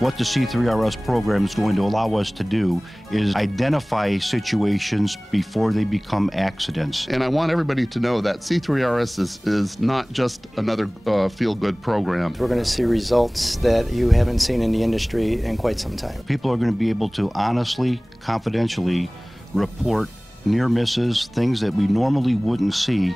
What the C3RS program is going to allow us to do is identify situations before they become accidents. And I want everybody to know that C3RS is, is not just another uh, feel good program. We're going to see results that you haven't seen in the industry in quite some time. People are going to be able to honestly, confidentially report near misses, things that we normally wouldn't see.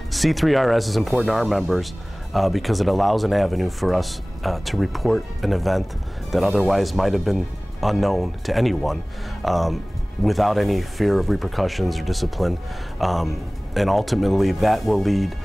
C3RS is important to our members uh, because it allows an avenue for us uh, to report an event that otherwise might have been unknown to anyone um, without any fear of repercussions or discipline. Um, and ultimately, that will lead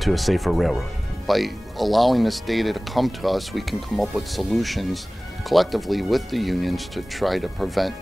to a safer railroad. By allowing this data to come to us, we can come up with solutions collectively with the unions to try to prevent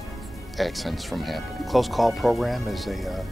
accidents from happening. The Close call program is a uh,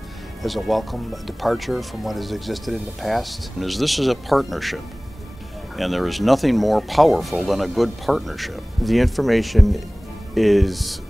is a welcome departure from what has existed in the past. As this is a partnership, and there is nothing more powerful than a good partnership. The information is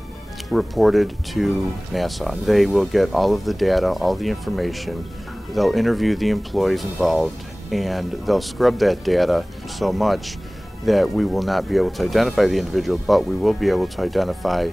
reported to NASA. They will get all of the data, all the information. They'll interview the employees involved and they'll scrub that data so much that we will not be able to identify the individual, but we will be able to identify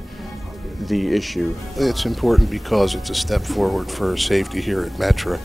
the issue. It's important because it's a step forward for safety here at Metra.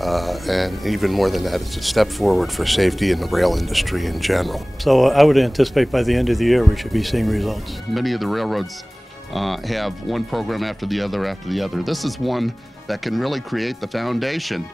Uh, and even more than that, it's a step forward for safety in the rail industry in general. So uh, I would anticipate by the end of the year we should be seeing results. Many of the railroads uh, have one program after the other after the other. This is one that can really create the foundation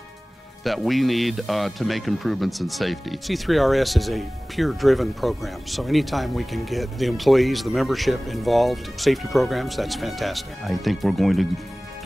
that we need uh, to make improvements in safety. C3RS is a peer-driven program, so anytime we can get the employees, the membership involved, in safety programs, that's fantastic. I think we're going to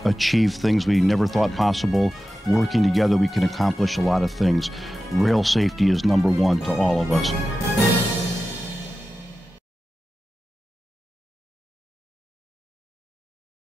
achieve things we never thought possible. Working together, we can accomplish a lot of things. Rail safety is number one to all of us.